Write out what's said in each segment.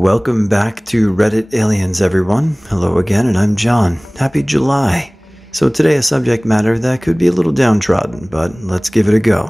Welcome back to Reddit Aliens, everyone. Hello again, and I'm John. Happy July. So, today, a subject matter that could be a little downtrodden, but let's give it a go.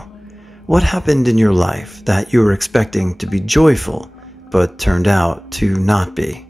What happened in your life that you were expecting to be joyful, but turned out to not be?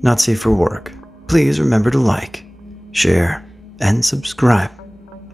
Not safe for work. Please remember to like, share, and subscribe.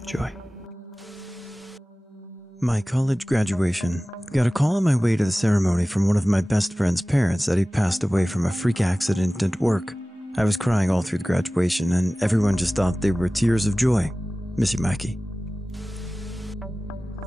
Joy. My college graduation. Got a call on my way to the ceremony from one of my best friend's parents that he passed away from a freak accident at work. I was crying all through the graduation, and everyone just thought they were tears of joy. Miss you, Mikey.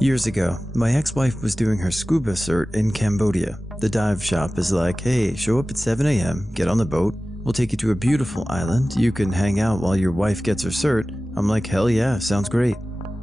Years ago, my ex wife was doing her scuba cert in Cambodia. The dive shop is like, hey, show up at 7 a.m., get on the boat, we'll take you to a beautiful island, you can hang out while your wife gets her cert. I'm like, hell yeah, sounds great.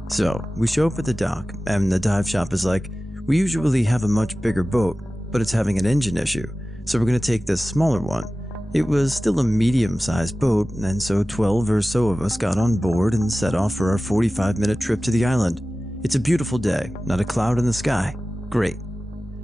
So, we show up at the dock, and the dive shop is like, we usually have a much bigger boat, but it's having an engine issue, so we're gonna take this smaller one. It was still a medium sized boat, and so 12 or so of us got on board and set off for our 45 minute trip to the island. It's a beautiful day, not a cloud in the sky. Great.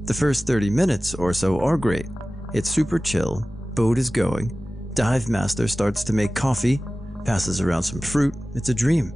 The first 30 minutes or so are great. It's super chill, boat is going, dive master starts to make coffee, passes around some fruit, it's a dream.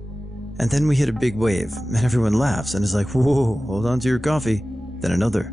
And then we hit a big wave, and everyone laughs and is like, whoa, hold on to your coffee. Then another,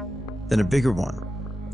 then a bigger one.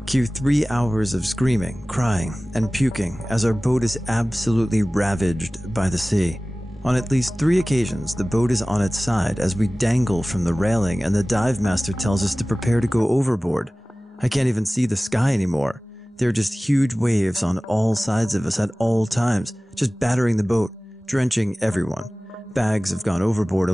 Cue three hours of screaming, crying, and puking as our boat is absolutely ravaged by the sea. On at least three occasions, the boat is on its side as we dangle from the railing, and the dive master tells us to prepare to go overboard. I can't even see the sky anymore. There are just huge waves on all sides of us at all times, just battering the boat, drenching everyone. Bags have gone overboard a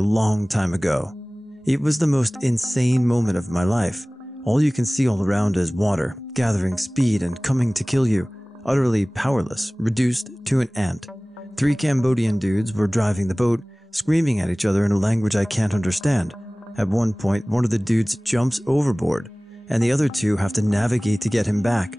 long time ago. It was the most insane moment of my life. All you can see all around is water, gathering speed and coming to kill you, utterly powerless, reduced to an ant. Three Cambodian dudes were driving the boat, screaming at each other in a language I can't understand. At one point, one of the dudes jumps overboard, and the other two have to navigate to get him back.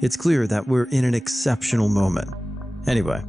It's clear that we're in an exceptional moment. Anyway,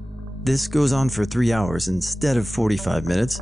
this goes on for three hours instead of 45 minutes.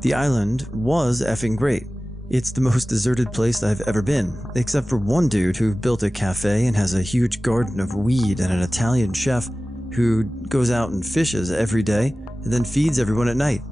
The island was effing great. It's the most deserted place I've ever been, except for one dude who built a cafe and has a huge garden of weed and an Italian chef who goes out and fishes every day and then feeds everyone at night.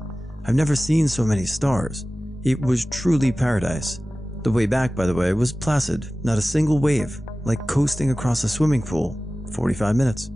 I've never seen so many stars. It was truly paradise. The way back, by the way, was placid, not a single wave, like coasting across a swimming pool. 45 minutes.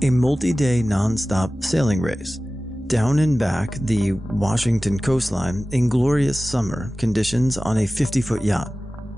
A multi day non stop sailing race down and back the Washington coastline in glorious summer conditions on a 50 foot yacht.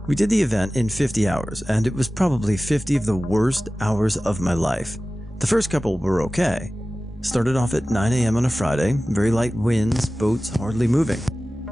We did the event in 50 hours, and it was probably 50 of the worst hours of my life. The first couple were okay. Started off at 9 a.m. on a Friday, very light winds, boats hardly moving.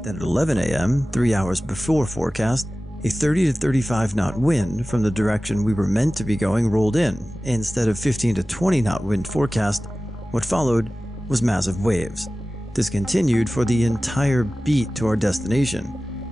Then at 11 a.m., three hours before forecast, a 30 to 35 knot wind from the direction we were meant to be going rolled in. Instead of 15 to 20 knot wind forecast, what followed was massive waves. This continued for the entire beat to our destination.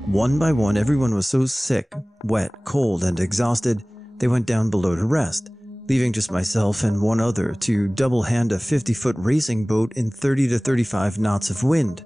One by one, everyone was so sick, wet, cold, and exhausted, they went down below to rest, leaving just myself and one other to double hand a 50 foot racing boat in 30 to 35 knots of wind.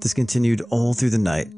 This continued all through the night.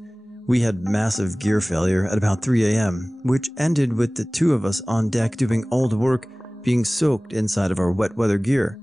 We had massive gear failure at about 3 a.m., which ended with the two of us on deck doing all the work being soaked inside of our wet weather gear.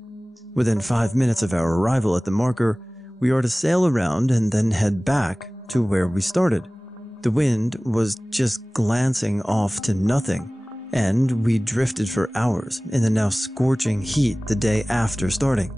Within five minutes of our arrival at the marker, we are to sail around and then head back to where we started. The wind was just glancing off to nothing, and we drifted for hours in the now scorching heat the day after starting.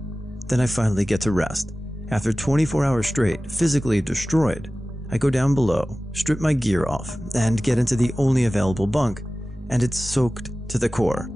Then I finally get to rest. After 24 hours straight, physically destroyed, I go down below, strip my gear off, and get into the only available bunk, and it's soaked to the core.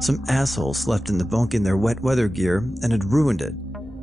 Some asshole slept in the bunk in their wet weather gear and had ruined it.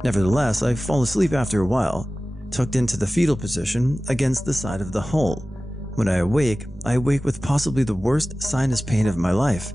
Nevertheless, I fall asleep after a while, tucked into the fetal position against the side of the hull. When I awake, I awake with possibly the worst sinus pain of my life.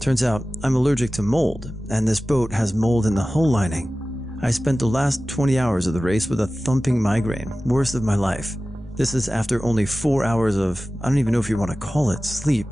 Turns out I'm allergic to mold, and this boat has mold in the hull lining. I spent the last 20 hours of the race with a thumping migraine, worst of my life. This is after only four hours of, I don't even know if you want to call it, sleep.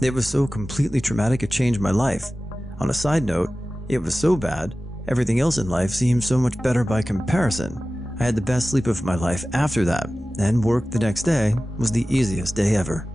It was so completely traumatic it changed my life. On a side note, it was so bad, everything else in life seemed so much better by comparison. I had the best sleep of my life after that, and work the next day was the easiest day ever.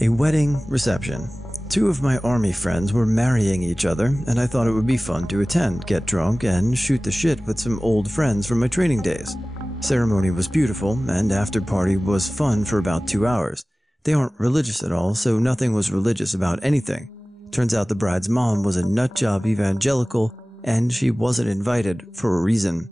A wedding reception. Two of my army friends were marrying each other, and I thought it would be fun to attend, get drunk, and shoot the shit with some old friends from my training days. Ceremony was beautiful, and after party was fun for about two hours. They aren't religious at all, so nothing was religious about anything. Turns out the bride's mom was a nutjob evangelical, and she wasn't invited for a reason.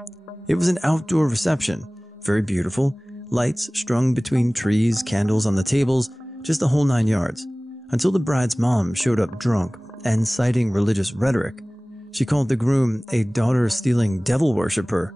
It was an outdoor reception, very beautiful, lights strung between trees, candles on the tables, just the whole nine yards until the bride's mom showed up drunk and citing religious rhetoric. She called the groom a daughter stealing devil worshiper.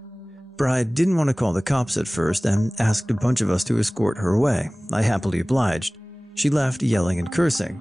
Bride didn't want to call the cops at first and asked a bunch of us to escort her away. I happily obliged. She left yelling and cursing.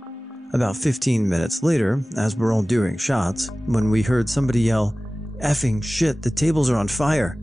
About 15 minutes later, as we're all doing shots, when we heard somebody yell, Effing shit, the tables are on fire.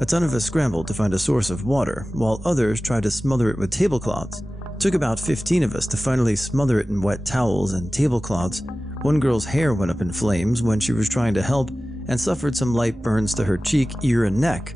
A ton of us scrambled to find a source of water, while others tried to smother it with tablecloths. Took about 15 of us to finally smother it in wet towels and tablecloths. One girl's hair went up in flames when she was trying to help and suffered some light burns to her cheek, ear, and neck.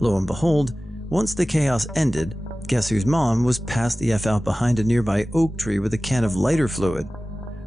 Lo and behold, once the chaos ended, guess whose mom was passed the F out behind a nearby oak tree with a can of lighter fluid.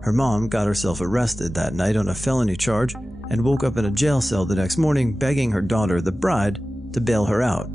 Her mom got herself arrested that night on a felony charge and woke up in a jail cell the next morning begging her daughter, the bride, to bail her out.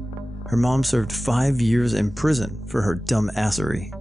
Her mom served five years in prison for her dumb assery.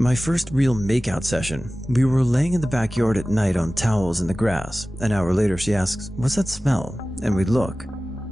My first real makeout session, we were laying in the backyard at night on towels in the grass. An hour later, she asks, What's that smell? And we look.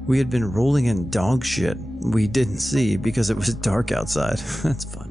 We had been rolling in dog shit we didn't see because it was dark outside. That's fun.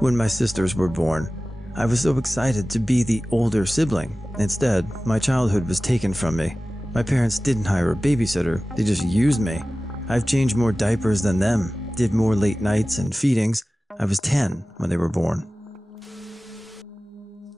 When my sisters were born, I was so excited to be the older sibling. Instead, my childhood was taken from me. My parents didn't hire a babysitter, they just used me. I've changed more diapers than them, did more late nights and feedings, I was 10 when they were born.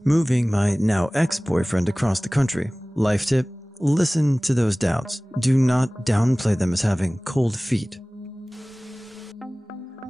Moving my now ex boyfriend across the country. Life tip listen to those doubts. Do not downplay them as having cold feet.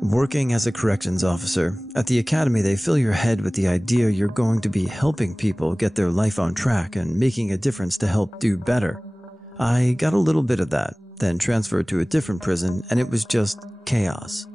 Working as a corrections officer, at the academy they fill your head with the idea you're going to be helping people get their life on track and making a difference to help do better. I got a little bit of that, then transferred to a different prison, and it was just chaos.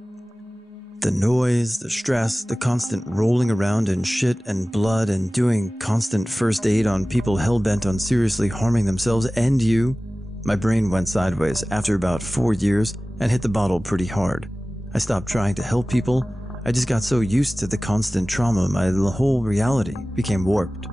The noise, the stress, the constant rolling around in shit and blood and doing constant first aid on people hell bent on seriously harming themselves and you. My brain went sideways after about four years and hit the bottle pretty hard. I stopped trying to help people. I just got so used to the constant trauma, my whole reality became warped.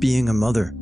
Being a mother.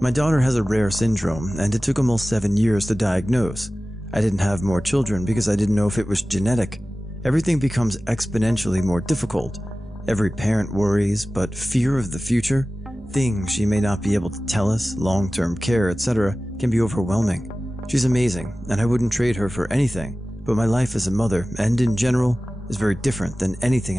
My daughter has a rare syndrome, and it took almost seven years to diagnose. I didn't have more children because I didn't know if it was genetic. Everything becomes exponentially more difficult. Every parent worries, but fear of the future, things she may not be able to tell us, long term care, etc., can be overwhelming. She's amazing, and I wouldn't trade her for anything, but my life as a mother, and in general, is very different than anything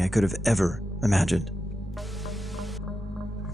I could have ever imagined.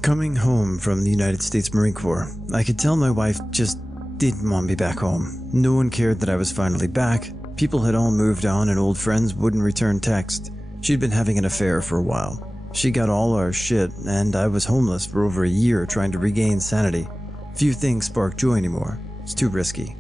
Coming home from the United States Marine Corps, I could tell my wife just didn't want me back home. No one cared that I was finally back. People had all moved on and old friends wouldn't return text. She'd been having an affair for a while. She got all our shit, and I was homeless for over a year trying to regain sanity. Few things spark joy anymore. It's too risky.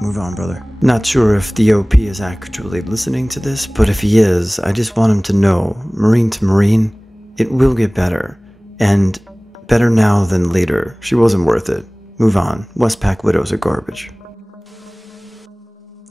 Move on, brother. Not sure if the OP is actually listening to this, but if he is, I just want him to know, Marine to Marine, it will get better. And better now than later. She wasn't worth it. Move on. Westpac widows are garbage.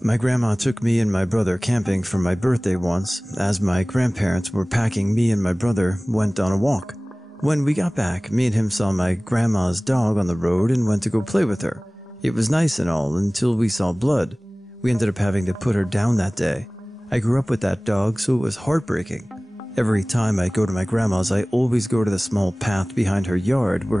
My grandma took me and my brother camping for my birthday once, as my grandparents were packing me and my brother went on a walk. When we got back, me and him saw my grandma's dog on the road and went to go play with her. It was nice and all until we saw blood. We ended up having to put her down that day. I grew up with that dog, so it was heartbreaking. Every time I go to my grandma's, I always go to the small path behind her yard where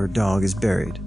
her dog is buried.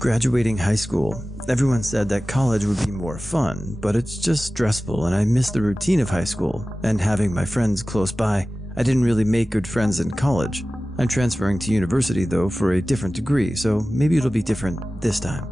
Graduating high school, everyone said that college would be more fun, but it's just stressful and I miss the routine of high school and having my friends close by. I didn't really make good friends in college. I'm transferring to university though for a different degree, so maybe it'll be different this time.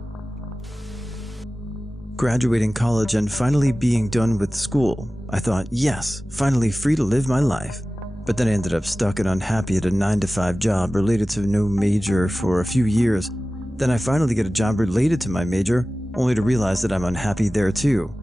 Graduating college and finally being done with school, I thought, yes, finally free to live my life. But then I ended up stuck and unhappy at a 9 to 5 job related to no major for a few years then I finally get a job related to my major, only to realize that I'm unhappy there too.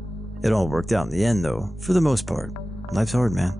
It all worked out in the end though, for the most part. Life's hard, man.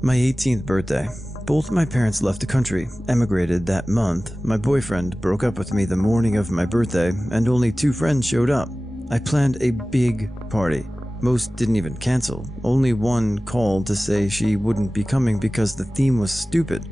My 18th birthday. Both my parents left the country, emigrated that month. My boyfriend broke up with me the morning of my birthday, and only two friends showed up. I planned a big party. Most didn't even cancel. Only one called to say she wouldn't be coming because the theme was stupid.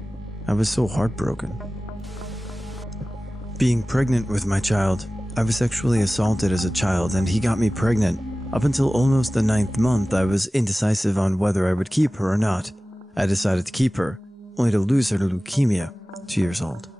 I was so heartbroken. Being pregnant with my child. I was sexually assaulted as a child and he got me pregnant. Up until almost the ninth month, I was indecisive on whether I would keep her or not. I decided to keep her, only to lose her to leukemia, two years old.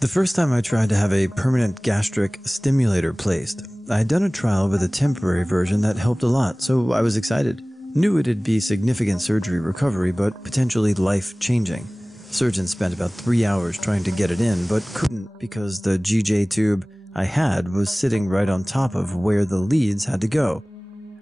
The first time I tried to have a permanent gastric stimulator placed, I had done a trial with a temporary version that helped a lot, so I was excited. Knew it'd be significant surgery recovery, but potentially life changing. Surgeons spent about three hours trying to get it in, but couldn't because the GJ tube I had was sitting right on top of where the leads had to go.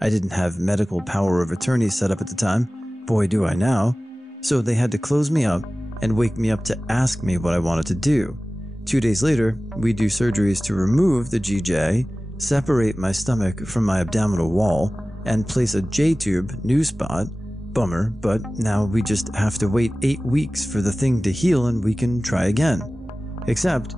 I didn't have medical power of attorney set up at the time, boy do I now, so they had to close me up and wake me up to ask me what I wanted to do. Two days later, we do surgeries to remove the GJ, separate my stomach from my abdominal wall, and place a J tube, new spot. Bummer, but now we just have to wait 8 weeks for the thing to heal and we can try again. Except,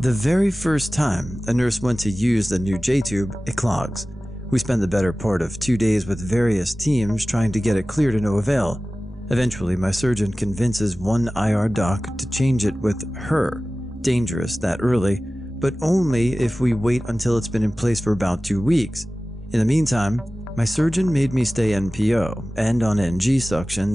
the very first time a nurse went to use the new J tube, it clogs. We spent the better part of two days with various teams trying to get it clear to no avail. Eventually, my surgeon convinces one IR doc to change it with her. Dangerous that early, but only if we wait until it's been in place for about two weeks. In the meantime, my surgeon made me stay NPO and on NG suction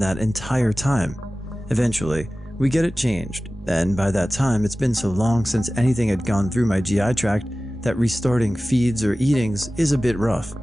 that entire time. Eventually, we get it changed, and by that time, it's been so long since anything had gone through my GI tract that restarting feeds or eatings is a bit rough.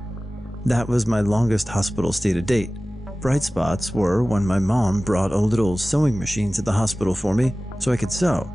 That was my longest hospital stay to date. Bright spots were when my mom brought a little sewing machine to the hospital for me so I could sew.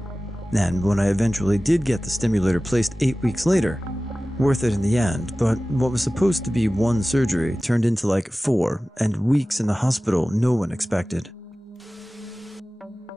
And when I eventually did get the stimulator placed eight weeks later, Worth it in the end, but what was supposed to be one surgery turned into like four, and weeks in the hospital no one expected.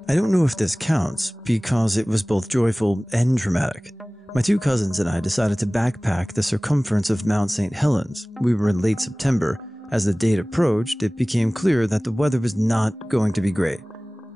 I don't know if this counts, because it was both joyful and traumatic. My two cousins and I decided to backpack the circumference of Mount St. Helens. We were in late September. As the date approached, it became clear that the weather was not going to be great.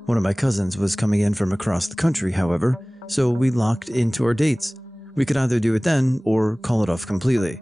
One of my cousins was coming in from across the country, however, so we locked into our dates. We could either do it then or call it off completely.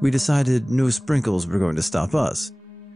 We decided no sprinkles were going to stop us.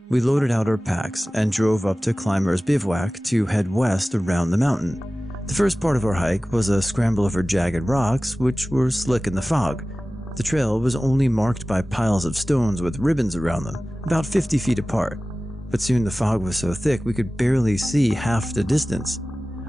We loaded out our packs and drove up to Climber's Bivouac to head west around the mountain. The first part of our hike was a scramble over jagged rocks, which were slick in the fog. The trail was only marked by piles of stones with ribbons around them, about 50 feet apart. But soon the fog was so thick we could barely see half the distance.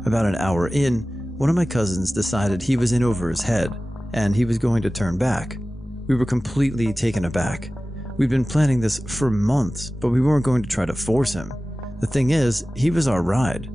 About an hour in, one of my cousins decided he was in over his head and he was going to turn back. We were completely taken aback. We'd been planning this for months, but we weren't going to try to force him. The thing is, he was our ride.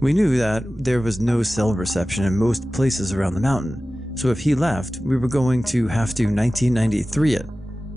We knew that there was no cell reception in most places around the mountain, so if he left, we were going to have to 1993 it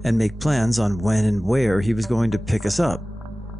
and make plans on when and where he was going to pick us up.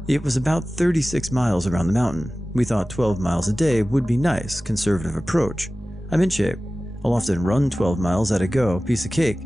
It was about 36 miles around the mountain. We thought 12 miles a day would be nice, conservative approach. I'm in shape. I'll often run 12 miles at a go, piece of cake.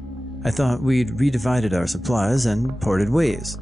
I thought we'd redivided our supplies and parted ways.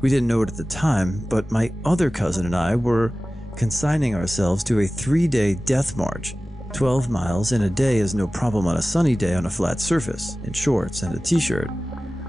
We didn't know it at the time, but my other cousin and I were consigning ourselves to a three day death march. 12 miles in a day is no problem on a sunny day on a flat surface, in shorts and a t shirt.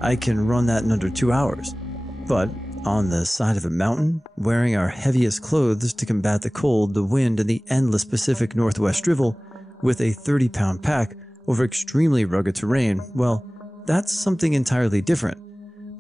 I can run that in under two hours. But on the side of a mountain, wearing our heaviest clothes to combat the cold, the wind, and the endless Pacific Northwest drivel, with a 30 pound pack over extremely rugged terrain, well, that's something entirely different.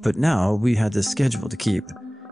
But now we had this schedule to keep.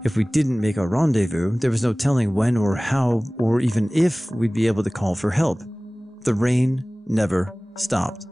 If we didn't make our rendezvous, there was no telling when or how or even if we'd be able to call for help. The rain never stopped.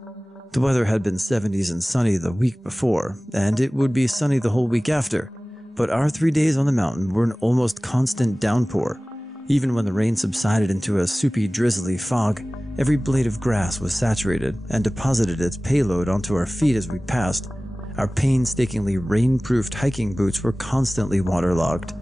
The weather had been 70s and sunny the week before, and it would be sunny the whole week after. But our three days on the mountain were an almost constant downpour. Even when the rain subsided into a soupy, drizzly fog, Every blade of grass was saturated and deposited its payload onto our feet as we passed. Our painstakingly rain-proofed hiking boots were constantly waterlogged.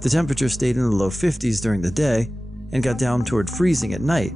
The temperature stayed in the low 50s during the day and got down toward freezing at night.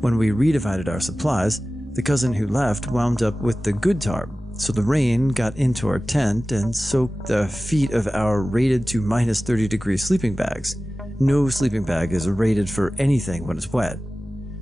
When we redivided our supplies, the cousin who left wound up with the good tarp, so the rain got into our tent and soaked the feet of our rated to minus 30 degree sleeping bags. No sleeping bag is rated for anything when it's wet.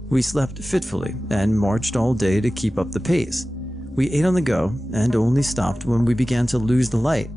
We slept fitfully and marched all day to keep up the pace. We ate on the go and only stopped when we began to lose the light.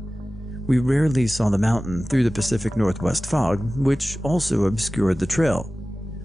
We rarely saw the mountain through the Pacific Northwest fog, which also obscured the trail.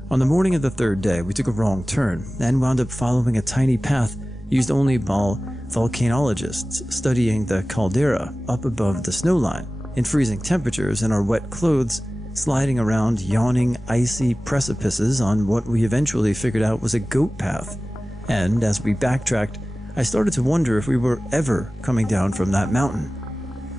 On the morning of the third day, we took a wrong turn and wound up following a tiny path used only by volcanologists studying the caldera up above the snowline in freezing temperatures in our wet clothes, sliding around yawning, icy precipices on what we eventually figured out was a goat path. And as we backtracked, I started to wonder if we were ever coming down from that mountain.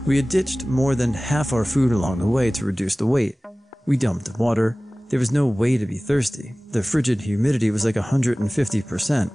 We had ditched more than half our food along the way to reduce the weight. We dumped water, there was no way to be thirsty. The frigid humidity was like 150%.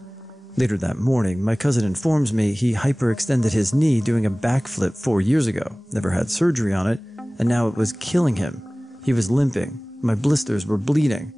Later that morning, my cousin informs me he hyperextended his knee doing a backflip four years ago, never had surgery on it, and now it was killing him. He was limping. My blisters were bleeding.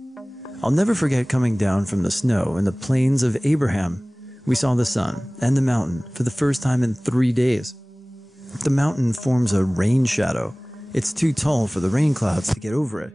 I'll never forget coming down from the snow in the plains of Abraham. We saw the sun and the mountain for the first time in three days. The mountain forms a rain shadow. It's too tall for the rain clouds to get over it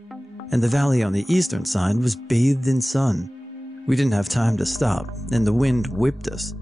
and the valley on the eastern side was bathed in sun. We didn't have time to stop, and the wind whipped us.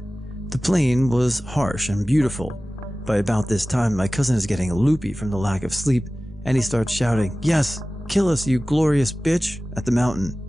The plain was harsh and beautiful. By about this time, my cousin is getting loopy from the lack of sleep, and he starts shouting, Yes, kill us, you glorious bitch, at the mountain.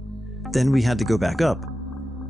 Then we had to go back up.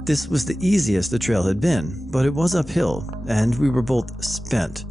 This was the easiest the trail had been, but it was uphill, and we were both spent.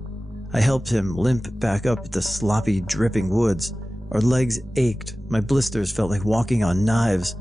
I helped him limp back up the sloppy, dripping woods. Our legs ached, my blisters felt like walking on knives.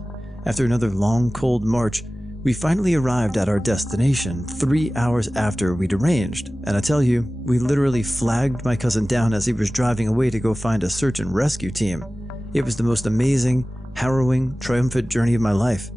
After another long, cold march, we finally arrived at our destination three hours after we'd arranged, and I tell you, we literally flagged my cousin down as he was driving away to go find a search and rescue team. It was the most amazing, harrowing, triumphant journey of my life.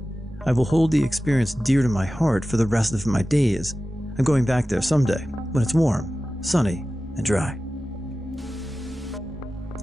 I will hold the experience dear to my heart for the rest of my days. I'm going back there someday, when it's warm, sunny, and dry.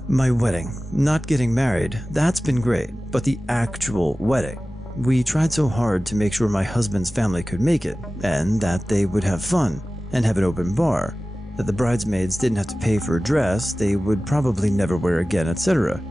My wedding. Not getting married, that's been great, but the actual wedding. We tried so hard to make sure my husband's family could make it, and that they would have fun, and have an open bar, that the bridesmaids didn't have to pay for a dress they would probably never wear again, etc.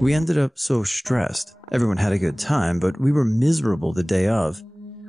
We ended up so stressed. Everyone had a good time, but we were miserable the day of.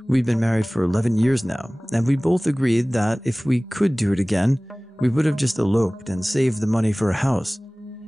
We'd been married for 11 years now, and we both agreed that if we could do it again, we would have just eloped and saved the money for a house.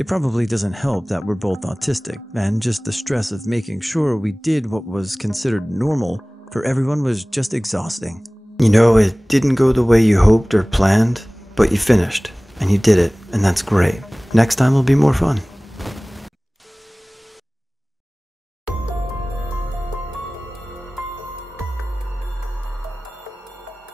It probably doesn't help that we're both autistic, and just the stress of making sure we did what was considered normal for everyone was just exhausting. You know, it didn't go the way you hoped or planned, but you finished, and you did it, and that's great. Next time will be more fun.